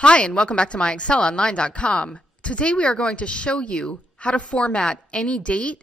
Hi, and welcome back to myexcelonline.com. Today we are going to show you how to format any date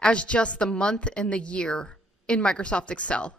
as just the month and the year in Microsoft Excel.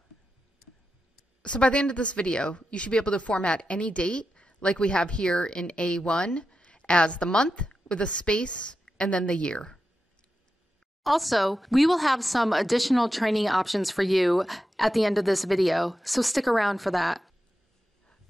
So by the end of this video, you should be able to format any date like we have here in A1 as the month with a space and then the year. Also, we will have some additional training options for you at the end of this video, so stick around for that.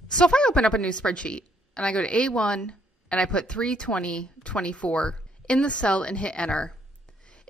So if I open up a new spreadsheet, and I go to A1 and I put 32024 in the cell and hit enter,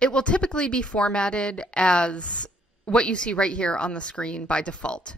it will typically be formatted as what you see right here on the screen by default.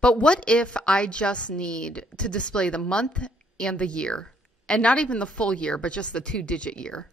But what if I just need to display the month and the year, and not even the full year, but just the two digit year?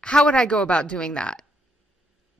How would I go about doing that?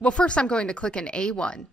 Well, first I'm going to click in A1,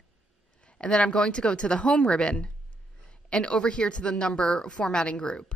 and then I'm going to go to the Home ribbon and over here to the number formatting group.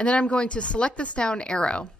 And then I'm going to select this down arrow.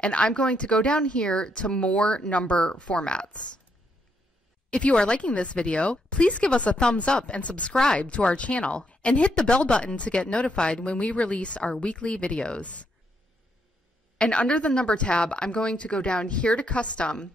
And I'm going to go down here to more number formats. If you are liking this video, please give us a thumbs up and subscribe to our channel and hit the bell button to get notified when we release our weekly videos. And under the number tab, I'm going to go down here to custom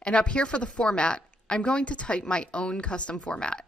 and up here for the format, I'm going to type my own custom format.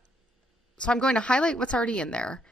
So I'm going to highlight what's already in there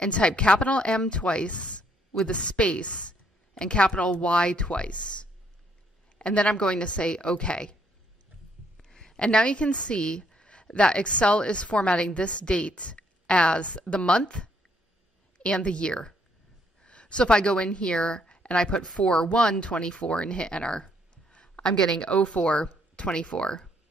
and type capital M twice with a space and capital Y twice. And then I'm going to say OK. And now you can see that Excel is formatting this date as the month and the year. So if I go in here and I put 4124 and hit enter, I'm getting 0424.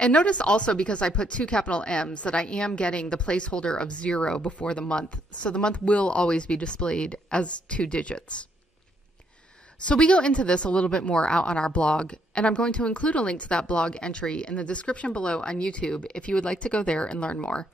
And notice also because I put two capital M's that I am getting the placeholder of zero before the month. So the month will always be displayed as two digits. So we go into this a little bit more out on our blog, and I'm going to include a link to that blog entry in the description below on YouTube if you would like to go there and learn more.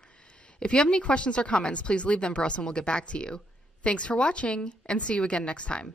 If you have any questions or comments, please leave them for us and we'll get back to you. Thanks for watching, and see you again next time.